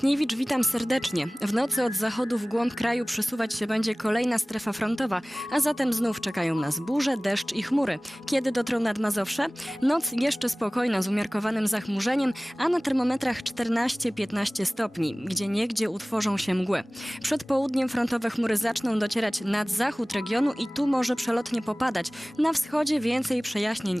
Kniewicz, witam serdecznie. W nocy od zachodu w głąb kraju przesuwać się będzie kolejna strefa frontowa, a zatem znów czekają nas burze, deszcz i chmury. Kiedy dotrą nad Mazowsze? Noc jeszcze spokojna z umiarkowanym zachmurzeniem, a na termometrach 14-15 stopni, gdzie niegdzie utworzą się mgły. Przed południem frontowe chmury zaczną docierać nad zachód regionu i tu może przelotnie popadać. Na wschodzie więcej przejaśnień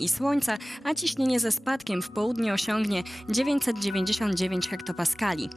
i słońca, a ciśnienie ze spadkiem w południe osiągnie 999 hektopaskali.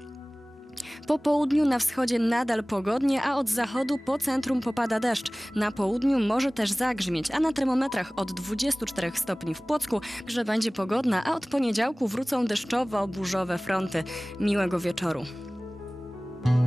Po południu na wschodzie nadal pogodnie, a od zachodu po centrum popada deszcz. Na południu może też zagrzmieć, a na termometrach od 24 stopni w Płocku grze będzie pogodna, a od poniedziałku wrócą deszczowo-burzowe fronty. Miłego wieczoru.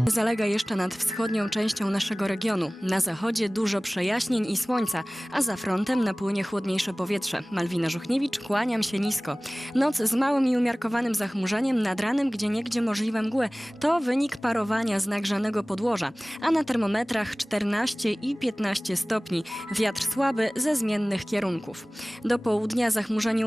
Zalega jeszcze nad wschodnią częścią naszego regionu. Na zachodzie dużo przejaśnień i słońca, a za frontem napłynie chłodniejsze powietrze. Malwina Żuchniewicz, kłaniam się nisko. Noc z małym i umiarkowanym zachmurzeniem nad ranem, gdzie niegdzie możliwe mgły, to wynik parowania z nagrzanego podłoża, a na termometrach 14 i 15 stopni. Wiatr słaby ze zmiennych kierunków. Do południa zachmurzenie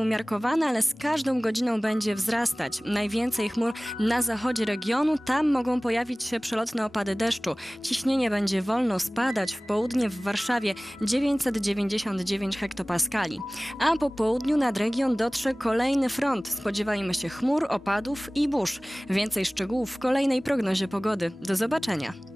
umiarkowane, ale z każdą godziną będzie wzrastać. Najwięcej chmur na zachodzie regionu, tam mogą pojawić się przelotne opady deszczu. Ciśnienie będzie wolno spadać w południe w Warszawie 999 hektopaskali. A po południu nad region dotrze kolejny front. Spodziewajmy się chmur, opadów i burz. Więcej szczegółów w kolejnej prognozie pogody. Do zobaczenia.